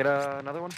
Hit uh, another one.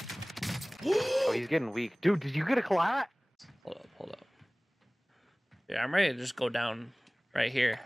oh, he's getting weak. Dude, did you get a collat? Hold up, hold up. Yeah, I'm ready to just go down right here.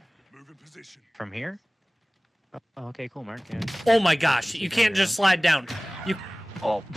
From here? Oh, okay, cool, Mark. Yeah. Oh my gosh, you can't just slide down. You Oh.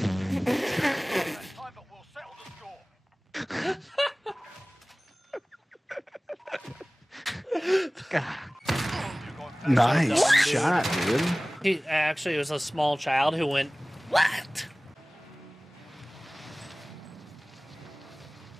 Nice shot, dude. he actually was a small child who went, What?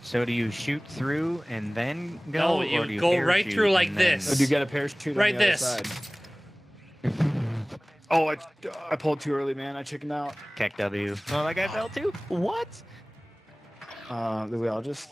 So do you shoot through and then go? No, or you do you go right through like and then- this. Oh, do you get a parachute Right on the this. other side? Oh, I, I pulled too early, man. I chickened out. Keck W. Oh, that guy fell too? What? Uh, did we all just?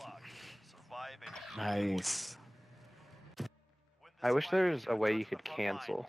Nice. I wish there was a way you could cancel.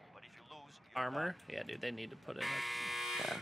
Armor? Yeah, dude, they need to put in like Yeah.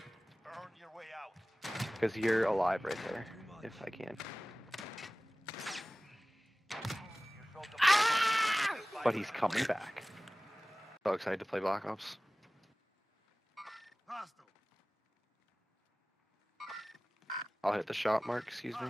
Because you're alive right there, if I can. But he's coming back. So excited to play Black Ops. I'll hit the shot mark, excuse me.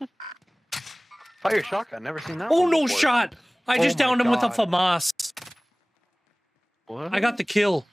Fire shotgun, never seen that Oh no before. shot! I Oh just downed him with a FAMAS. What? I got the kill.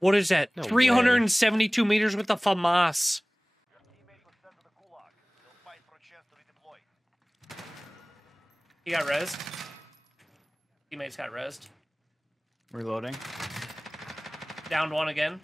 What is that? No way. 372 meters with the FAMAS. He got rezzed. Teammates got rezzed. Reloading. Downed one again.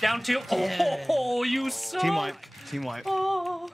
Down two. Oh, you suck. Team wipe. Team wipe. Oh.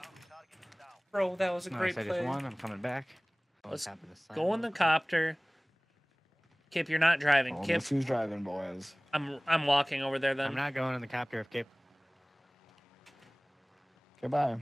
Bro, that was a great Nice, I play. just won. I'm coming back. Let's tap of the side. Go in the copter. Kip, you're not driving. Oh, Kip, who's driving, boys? I'm I'm walking over there then. I'm not going in the copter if Kip. Goodbye.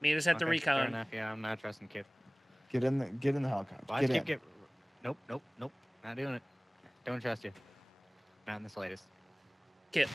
Meet us at the Okay, Fair recon. enough. Yeah, I'm not trusting Kip. Get in the get in the helicopter. Watch get Kip in. get. Nope, nope, nope. Not doing it. Don't trust you. Not in the slightest. Kip.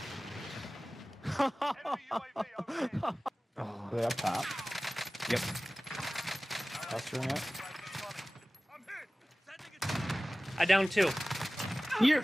Oh, they up top. Yep. Clustering it. I down two. You're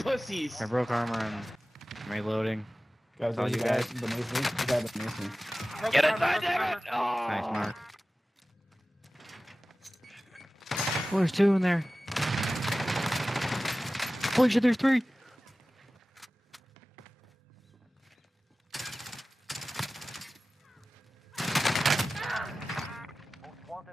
pussies. I broke armor and I'm reloading. Guys, Oh, there's you a guys? beneath me. The guy beneath me. Get it, damn it! Oh. Nice mark. Oh, there's two in there. Holy shit, there's three.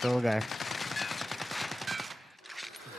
Still a guy.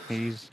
He's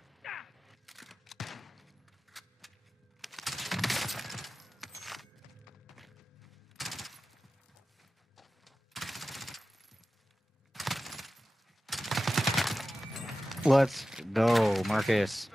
Let's go, Marcus.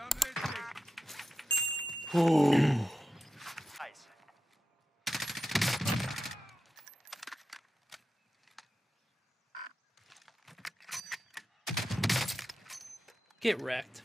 Get wrecked.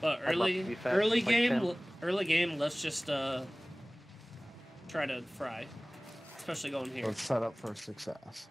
But I'd love to early early like game him. early game, let's just uh try to fry. Especially going here. Let's set up for success.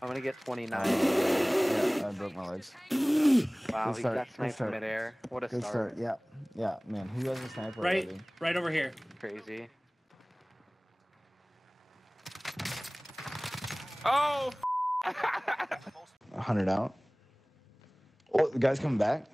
I'm gonna get 29. Yeah, I broke my legs. Wow, Good he start, got good sniped start. midair. What a Good start. start. Yeah, yeah, man. Who has a sniper Right already? right over here. Crazy. Oh, hundred out. The guy's coming back.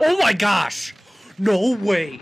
Oh my gosh! No way!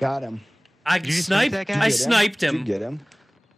Got him. I you sniped that guy? I Did you get sniped Did you him. get him?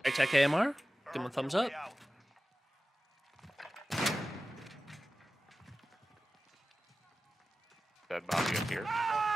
I check AMR. Give him a thumbs up. dead body up here.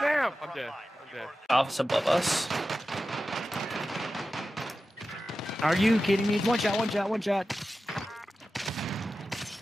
Damn, I'm dead. I'm dead. Office above us. Are you kidding me? One shot, one shot, one shot.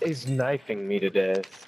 He's knifing me to death.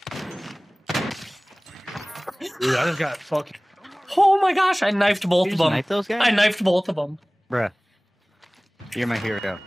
Dude, I just got fucking. Oh my gosh! I knifed both You of just them. knife those guys? I knifed both of them. Bruh. You're my hero.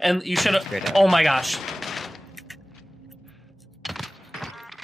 And you should have. Oh my gosh!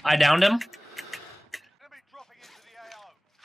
I downed him.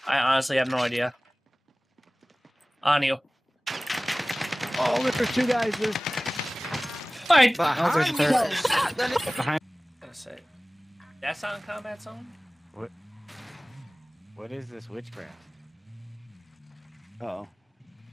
I honestly have no idea. On you. Oh, look, there's two guys. There's Alright, oh, there's a third. Behind. gonna say. That's on combat zone? What? What is this witchcraft? Uh oh.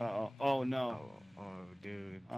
Uh oh. Oh no. Oh, oh, dude. Oh.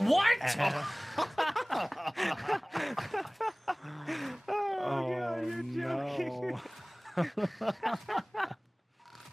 What? Oh, no.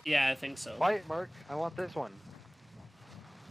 yeah, I think so. Quiet, Mark. I want this one.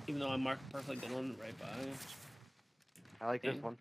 Even though I marked a perfectly good one right by. I like this one.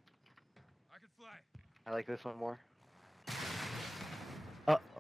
I can fly. I like this one more.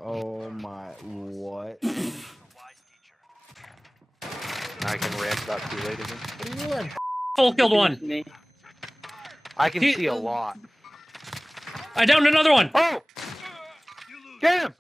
Oh my. What? I can react that too late again. What are you doing? Full killed one. I can He- see a lot. I downed another one. Oh! Get him!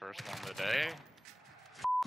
First one of the day.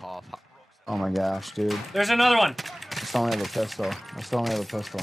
Off. Oh my gosh, dude. There's another one. I still only have a pistol. I still only have a pistol.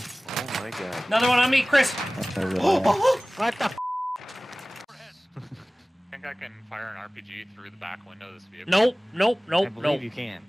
Oh my god. Another one on me, Chris. That's really bad. What the? F- I think I can fire an RPG through the back window of this vehicle. Nope, nope, I nope, believe nope. you can.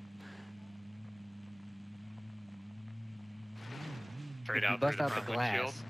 Straight If you out through bust the out the front windshield. glass.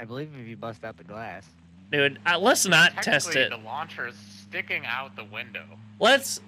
I believe if you bust out the glass. Dude, uh, let's not test it. the launcher is sticking out the window. Let's.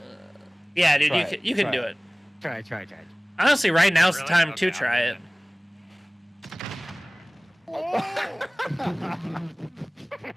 yeah, dude, Try you it, can, you can try do it. it. Try, try, try. Honestly, right now's the time Okay, to try it.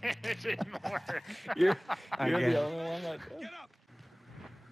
It didn't work. You're, you're the only one that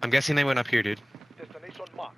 I'm guessing they went up here, dude. Destination marked.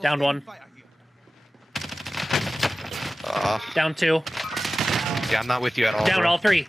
Down one, Uh, down two, yeah, I'm not with you at all. down bro. all three.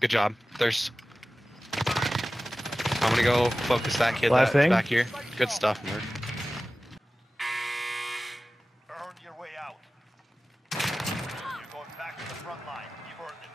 Good job. There's. I'm gonna go focus that kid Last that's thing? back here. Good stuff, Mark. Earn your way out. You're going back to the front line. You've earned it.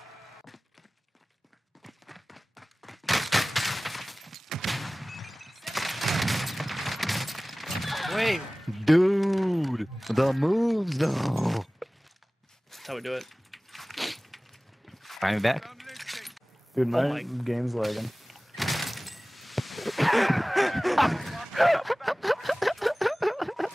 Wait. Dude, the moves though. That's how we do it. Find me back. Dude, my, my- game's lagging.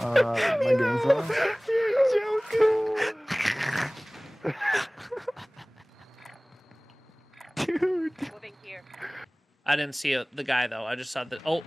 uh, my game's lagging. Dude. Moving here. I didn't see a, the guy though. I just saw the. Oh.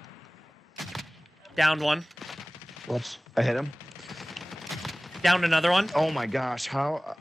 Downed one. Whoops. I hit him. Downed another one. Oh my gosh, how?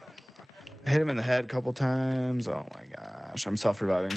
I hit him in the head a couple times. Oh my gosh, I'm self-reviving.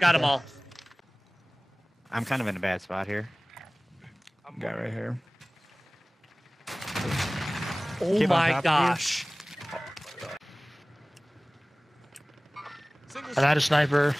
Got them all. I'm kind of in a bad spot here. Guy right here. Oh Keep my top of you. gosh. I had a sniper.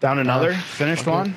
Down another. Uh, Finished one.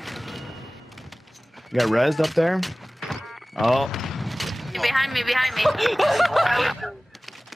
You got rezzed up there. Oh, Behind me, behind me.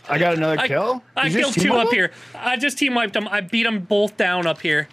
I got another I- kill. I Did you killed two team up here. I just team wiped them. I beat them both down up here.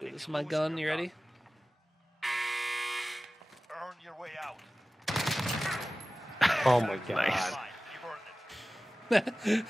Fine, This is my gun. You ready? Earn your way out. Oh my god. Fine, you've earned it.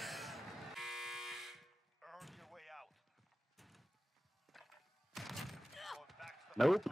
Earn your way out. Going back to the Nope.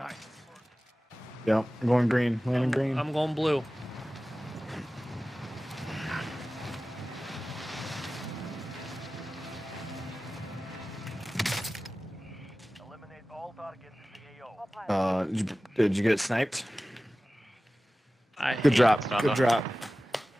Yep, I'm going green. Landing green. I'm going blue. Uh, did you, did you get sniped? I Good hate drop. Good enough. drop.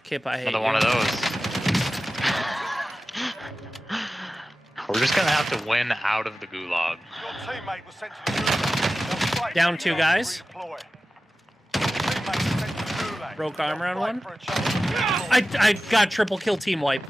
Kip, I hate Another you. one of those. We're just gonna have to win out of the gulag. Your teammate was sent to the gulag. Now fight Down two guys. redeploy. Your teammate was sent to the gulag. Broke Now armor on one. for a chance to redeploy. I, I got triple kill team wipe.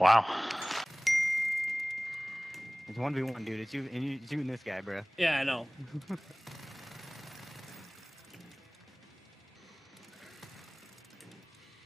Wow. It's one v one, dude. It's you and you, it's you and this guy, bro. Yeah, I know.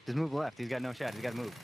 Just move left. He's got no shot. He's got to move.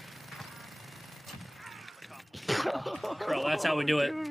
Bro, that's how we do it.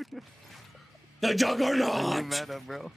The You juggernaut! meta, bro.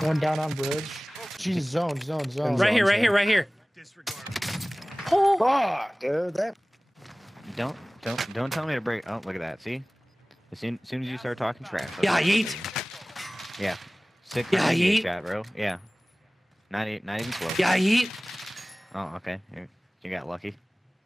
One down on bridge. Jesus, zone, zone, zone. Right here, right here, right here. Oh, Fuck, dude. That Don't don't don't tell me to break. Oh, look at that. See? As soon, as soon as you start talking trash. Yeah, go. yeet. Yeah. Sick. Yeah, yeah, yeet. shot, bro. Yeah. Not, e- not even close. Yeah, yeet. Oh, okay. You, you got lucky.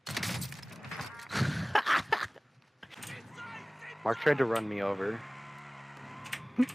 Mark tried to run me over. Dude,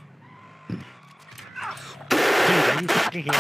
are you fucking kidding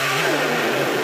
me?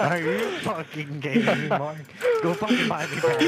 Are you fucking kidding me, Mark? Go fucking buy me back.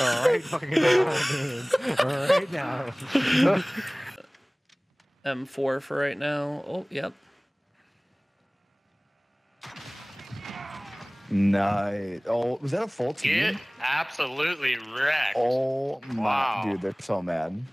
Alright, fucking now, dude. Alright now. M4 for right now. Oh, yep. Nice. Oh, was that a full team? Get absolutely wrecked. Oh my, Wow. dude, they're so mad.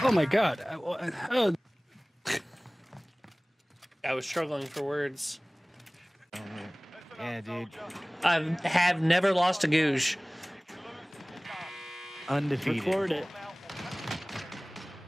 Oh my god. I, I- oh, I was struggling for words. Yeah, dude. I have never lost a googe. Undefeated. record it.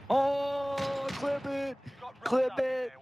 Oh, clip it. Clip it.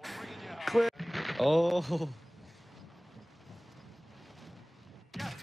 Clip. Oh. Gas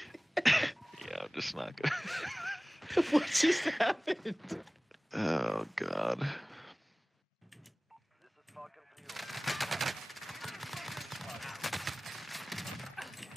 I'm just not gonna. what just happened? Oh god.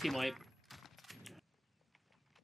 Team wipe.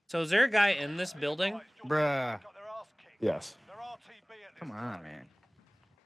So is there a guy in this building? Bruh. Got their ass kicked. Yes. They're RTB at Come on, man.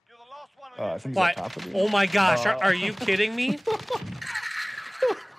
You're the last one Uh, I think he's What? top of you. Oh my gosh, are, Uh, are you kidding me?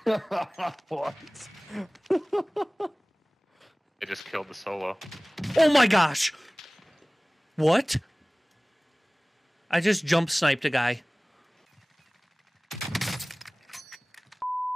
what? They just killed the solo. Oh my gosh. What? I just jump sniped a guy.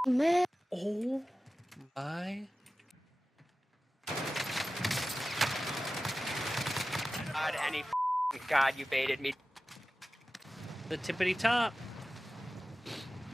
Man. Oh my. God, any God, you baited me. The tippity top.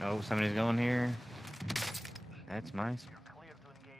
Oh, somebody's going here. That's nice.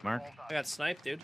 Mark. I got sniped, dude.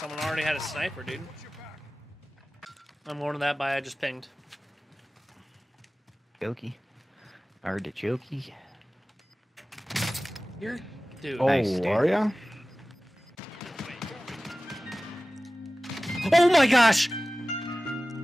Someone already had a sniper, dude. I'm going to that by I just pinged. Jokey. Artichoke. You're dude. Oh, Nice, dude. are ya? Oh my gosh!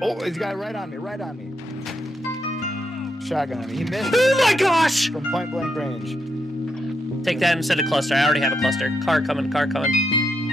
Oh, he's got right on me, right on me. Shotgun on me. He missed Oh my gosh! from point blank range. Take that instead of cluster. I already have a cluster. Car coming, car coming.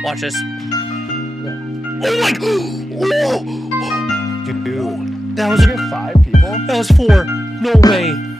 Watch this. Oh my! Dude, That was five people? that was four. No way.